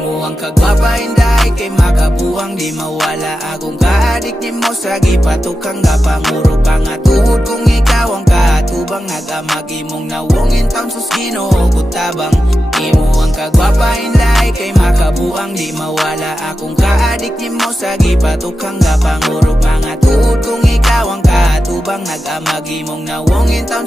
ang kagwapa inday kay makabuang di mawala. Akong kaadik ni mo sa gipatok kang gapanguro pa nga. Tuhod kung ikaw ang kaatubang Nagamagi mong nawongin taon sus ginoo kutabang Imo ang kagwapa inday kay makabuang di mawala. Akong kaadik ni mo sa gipatok kang gapanguro pa nga. Tuhod kung ikaw ang kaatubang Nagamagi mong nawongin taon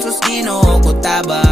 sus ginoo kutabang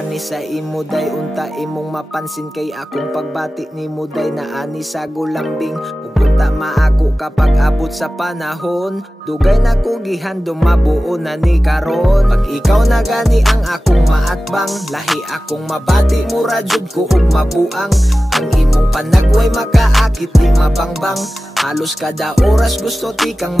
para ni sa imo day unta imong mapansin kay akong pagbati ni mo day na ani sa gulambing. Upunta maago kapag abot sa panahon. Dugay na ko gihandom mabuo na ni karon. Pag ikaw na gani ang akong maatbang Lahi akong mabati mura jud ko ug mabuang. Ang imong panagway makaakit di mabangbang. Halos kada oras gusto ti kang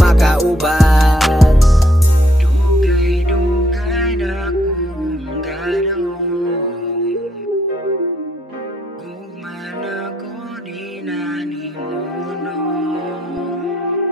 makauban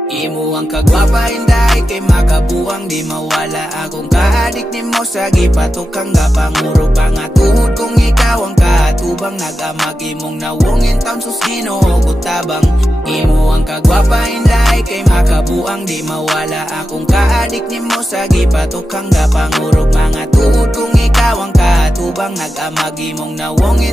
Imo ang kagwapa inday kay makabuang di mawala. Akong kaadik ni mo sa gipatok kang gapanguro pa nga. Tuhod ikaw ang kaatubang Nagamag imong nawongin taon sus ginoo kutabang Imo ang kagwapa inday kay makabuang di mawala. Akong kaadik ni mo sa gipatok kang gapanguro pa nga. Tuhod kung ikaw ang kaatubang Nagamag imong nawongin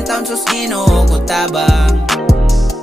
taon sus ginoo kutabang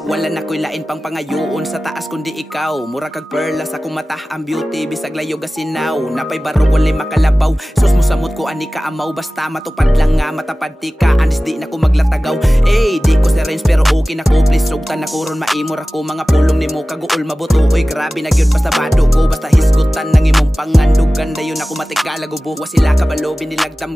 Wala na ko'y lain pang pangayoon sa taas kundi ikaw. Mura kag perla sa akong mata ang beauty bisag layo gasinaw. Napay baro walay makalabaw. Sus mo ko ani ka amaw. Basta matupad lang nga matapad ti ka. Anis di na ko maglatagaw. Eh di ko range pero okay na ko. Please rugtan na ko ron maimor ako. Mga pulong ni mo kaguol mabuto. Uy grabe na gyud basta bado ko. Basta hisgutan ng imong pangandugan. Dayon ako matigala gubo Wa sila kabalo binilagtam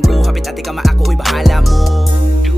ko. Hapit ati ka maako uy bahala mo. Dugay,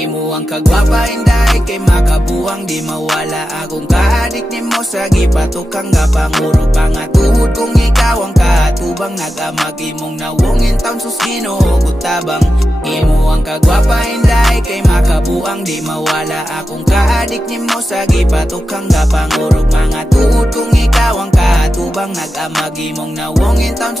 Imo ang kagwapa inday kay makabuang di mawala. Akong kaadik ni mo sa gipatok kang gapanguro pa nga tuhod kung ikaw ang kaatubang Nagamag imong nawongin taon sus ginoo kutabang Imo ang kagwapa inday kay makabuang di mawala. Akong kaadik ni mo sa gipatok kang gapanguro pa nga tuhod kung ikaw ang kaatubang Nagamag imong nawongin taon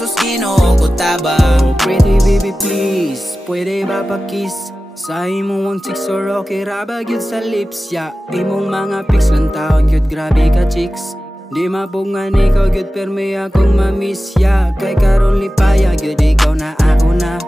sus Oh pretty baby please, pwede ba pa-kiss? Sa imong chicks or okay raba gyud sa lips ya Imong mga pics lang taon gyud grabe ka chicks. Di mapungan ikaw gyud perme akong mamiss ya Kay karon lipaya gyud ikaw na ako na.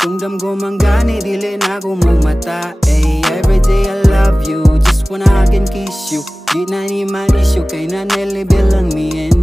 Kung dam ko manggani dili na ako mong mata Ay everyday I love you Just wanna hug and kiss you. Di na ni ma-issue kay nanelibel lang me and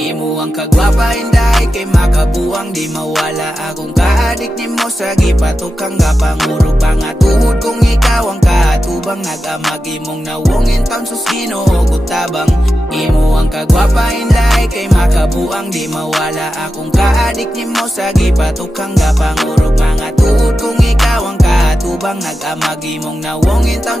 Imo ang kagwapa inday kay makabuang di mawala. Akong kaadik ni mo sa gipatok kang gapanguro pa nga tuhod kung ikaw ang kaatubang Nagamag. Imong nawongin taon sus ginoo kutabang Imo ang kagwapa inday kay makabuang di mawala. Akong kaadik ni mo sa gipatok kang gapanguro pa nga tuhod kung ikaw ang kaatubang Nagamag. Imong nawongin taon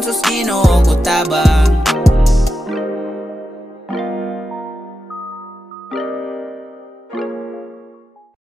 sus ginoo kutabang